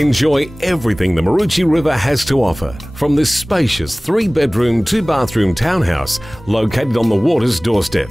Enjoy everything the Maroochy River has to offer from this spacious three bedroom, two bathroom townhouse located on the water's doorstep.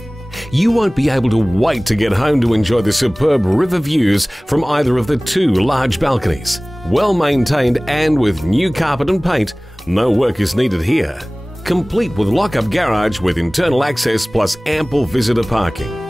You won't be able to wait to get home to enjoy the superb river views from either of the two large balconies. Well maintained and with new carpet and paint, no work is needed here. Complete with lock up garage with internal access plus ample visitor parking.